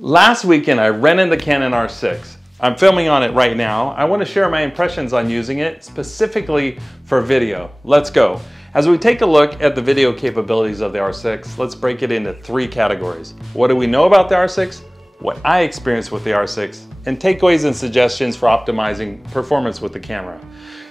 Last weekend, I rented the Canon R6. I'm filming on it right now. I want to share my impressions on using it specifically for video. Let's go. As we take a look at the video capabilities of the R6, let's break it into three categories. What do we know about the R6? What I experienced with the R6 and takeaways and suggestions for optimizing performance with the camera.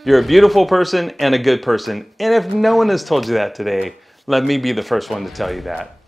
You're a beautiful person and a good person. And if no one has told you that today, let me be the first one to tell you that.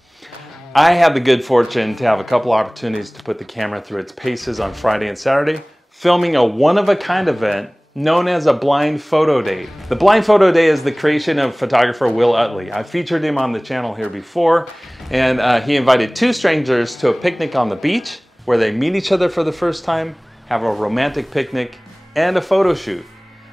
I had the good fortune to have a couple opportunities to put the camera through its paces on Friday and Saturday, filming a one-of-a-kind event known as a blind photo day. The blind photo day is the creation of photographer Will Utley. I featured him on the channel here before, and uh, he invited two strangers to a picnic on the beach where they meet each other for the first time, have a romantic picnic, and a photo shoot.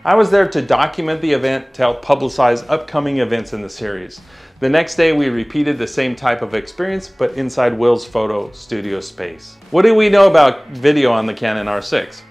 I was there to document the event to help publicize upcoming events in the series. The next day we repeated the same type of experience but inside Will's photo studio space. What do we know about video on the Canon R6?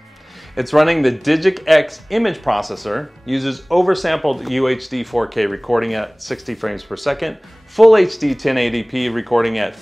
It's running the Digic X image processor, uses oversampled UHD 4K recording at 60 frames per second, full HD 1080p recording at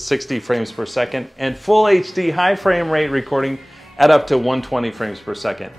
60 frames per second, and full HD high frame rate recording at up to 120 frames per second.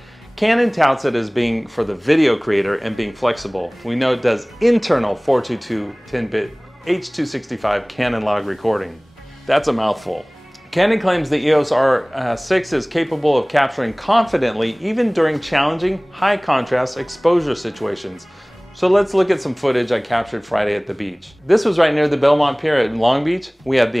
Canon touts it as being for the video creator and being flexible. We know it does internal 422 10-bit H.265 Canon log recording. That's a mouthful. Canon claims the EOS R6 is capable of capturing confidently even during challenging high contrast exposure situations. So let's look at some footage I captured Friday at the beach. This was right near the Belmont Pier in Long Beach. We had the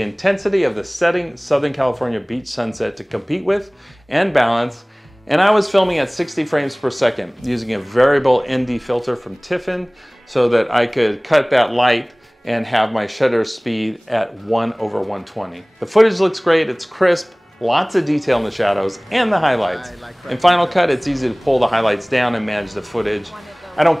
intensity of the setting Southern California beach sunset to compete with and balance and I was filming at 60 frames per second using a variable ND filter from Tiffen so that I could cut that light and have my shutter speed at 1 over 120. The footage looks great, it's crisp, lots of detail in the shadows and the highlights. In Final Cut, it's easy to pull the highlights down and manage the footage. I don't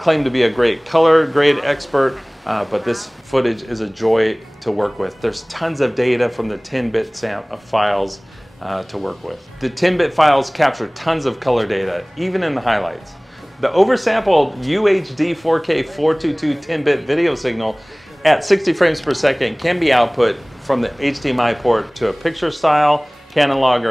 claim to be a great color grade expert, uh, but this footage is a joy to work with. There's tons of data from the 10-bit uh, files uh, to work with. The 10-bit files capture tons of color data, even in the highlights. The oversampled UHD 4K 422 10-bit video signal at 60 frames per second can be output from the HDMI port to a picture style, Canon log or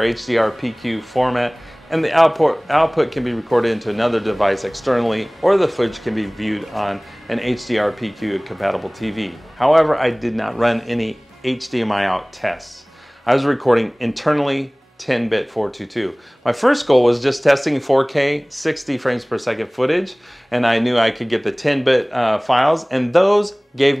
HDR PQ format, and the output, output can be recorded into another device externally, or the footage can be viewed on an HDR PQ compatible TV. However, I did not run any HDMI out tests. I was recording internally 10-bit 422. My first goal was just testing 4K 60 frames per second footage and I knew I could get the 10-bit uh, files and those gave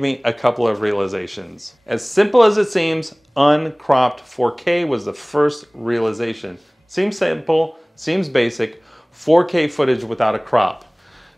me a couple of realizations. As simple as it seems, uncropped 4K was the first realization. Seems simple, seems basic, 4K footage without a crop.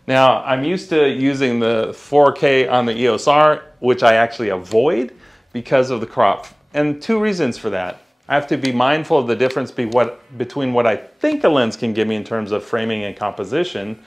Now, I'm used to using the 4K on the EOS R, which I actually avoid because of the crop and two reasons for that. I have to be mindful of the difference be what, between what I think the lens can give me in terms of framing and composition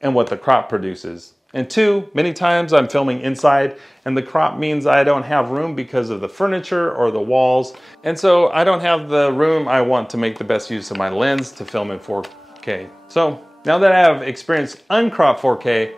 and what the crop produces. And two, many times I'm filming inside and the crop means I don't have room because of the furniture or the walls. And so I don't have the room I want to make the best use of my lens to film in 4K. So now that I have experienced uncropped 4K,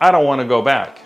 I don't want to go back.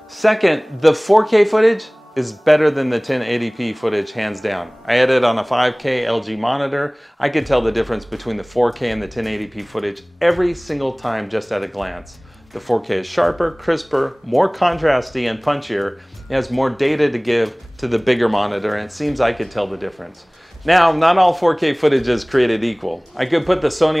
Second, the 4K footage is better than the 1080p footage hands down. I edit on a 5K LG monitor. I could tell the difference between the 4K and the 1080p footage every single time just at a glance. The 4K is sharper, crisper, more contrasty and punchier. It has more data to give to the bigger monitor and it seems I could tell the difference. Now, not all 4K footage is created equal. I could put the Sony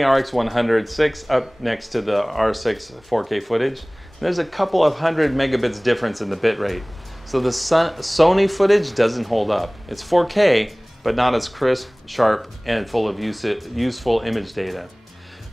RX106 up next to the R6 4K footage. There's a couple of hundred megabits difference in the bitrate. So the Sony footage doesn't hold up. It's 4K, but not as crisp, sharp, and full of use useful image data.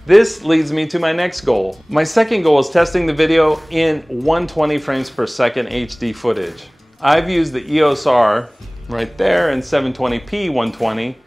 This leads me to my next goal. My second goal is testing the video in 120 frames per second HD footage. I've used the EOS R right there in 720p 120,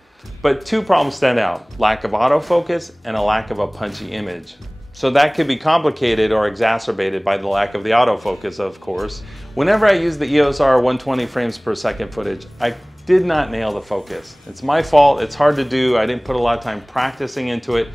but two problems stand out, lack of autofocus and a lack of a punchy image. So that could be complicated or exacerbated by the lack of the autofocus, of course. Whenever I use the EOS R 120 frames per second footage, I did not nail the focus. It's my fault, it's hard to do, I didn't put a lot of time practicing into it,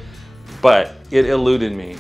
but it eluded me.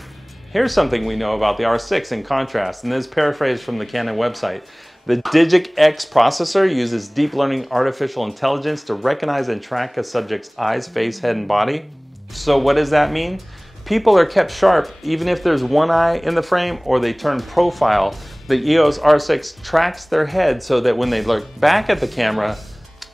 Here's something we know about the R6 in contrast, and this is paraphrased from the Canon website. The Digic X processor uses deep learning artificial intelligence to recognize and track a subject's eyes, face, head, and body. So what does that mean? People are kept sharp even if there's one eye in the frame or they turn profile. The EOS R6 tracks their head so that when they look back at the camera,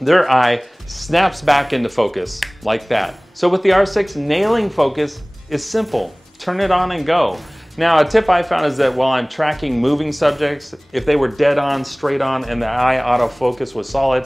their eye snaps back into focus like that. So with the R6, nailing focus is simple. Turn it on and go. Now, a tip I found is that while I'm tracking moving subjects, if they were dead on, straight on, and the eye autofocus was solid,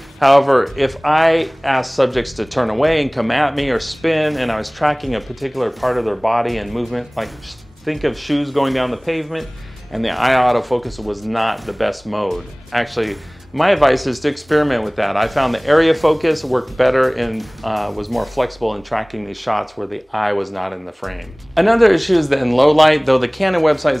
however, if I asked subjects to turn away and come at me or spin, and I was tracking a particular part of their body and movement, like think of shoes going down the pavement, and the eye autofocus was not the best mode. Actually, my advice is to experiment with that. I found the area focus worked better and uh, was more flexible in tracking these shots where the eye was not in the frame. Another issue is that in low light, though the Canon website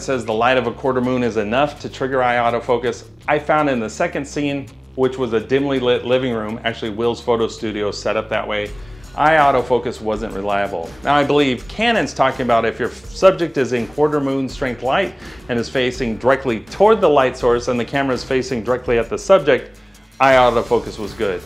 says the light of a quarter moon is enough to trigger eye autofocus, I found in the second scene, which was a dimly lit living room, actually Will's photo studio set up that way, eye autofocus wasn't reliable. Now I believe Canon's talking about if your subject is in quarter moon strength light and is facing directly toward the light source and the camera is facing directly at the subject, eye autofocus was good.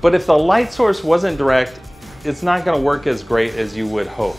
But if the light source wasn't direct, it's not gonna work as great as you would hope.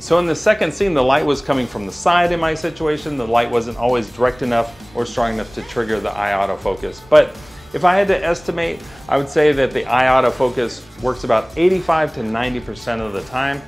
So in the second scene, the light was coming from the side in my situation. The light wasn't always direct enough or strong enough to trigger the eye autofocus. But if I had to estimate, I would say that the eye autofocus works about 85 to 90% of the time.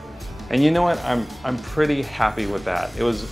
And you know what? I'm, I'm pretty happy with that. It was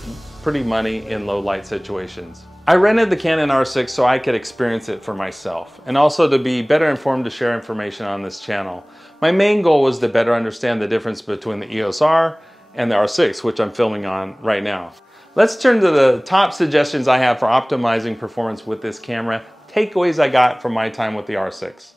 pretty money in low light situations. I rented the Canon R6 so I could experience it for myself and also to be better informed to share information on this channel. My main goal was to better understand the difference between the EOS R and the R6, which I'm filming on right now. Let's turn to the top suggestions I have for optimizing performance with this camera takeaways I got from my time with the R6.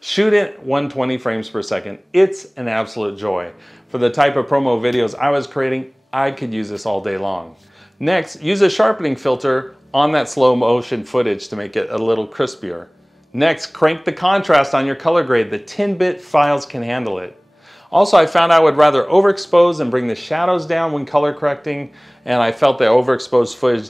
Shoot at 120 frames per second. It's an absolute joy. For the type of promo videos I was creating, I could use this all day long. Next, use a sharpening filter on that slow motion footage to make it a little crispier. Next, crank the contrast on your color grade. The 10-bit files can handle it. Also, I found I would rather overexpose and bring the shadows down when color correcting, and I felt the overexposed footage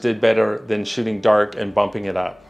did better than shooting dark and bumping it up.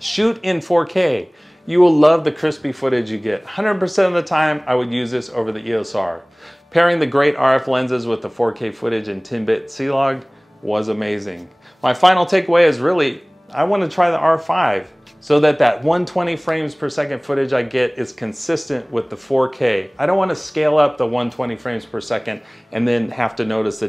Shoot in 4K. You will love the crispy footage you get. 100% of the time, I would use this over the EOS R. Pairing the great RF lenses with the 4K footage and 10-bit C-Log was amazing. My final takeaway is really, I want to try the R5 so that that 120 frames per second footage I get is consistent with the 4K. I don't want to scale up the 120 frames per second and then have to notice the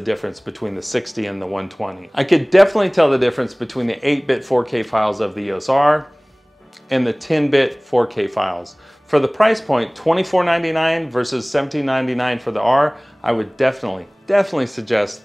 difference between the 60 and the 120. I could definitely tell the difference between the 8-bit 4K files of the EOS R and the 10-bit 4K files. For the price point, $24.99 versus $17.99 for the R, I would definitely, definitely suggest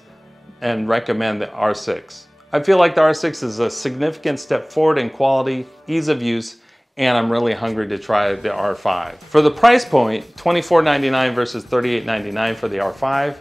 and recommend the R6. I feel like the R6 is a significant step forward in quality, ease of use, and I'm really hungry to try the R5. For the price point, $24.99 versus $38.99 for the R5,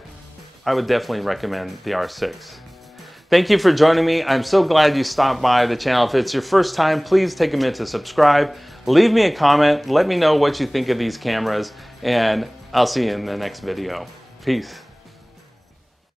I would definitely recommend the R6. Thank you for joining me. I'm so glad you stopped by the channel. If it's your first time, please take a minute to subscribe. Leave me a comment. Let me know what you think of these cameras, and I'll see you in the next video. Peace.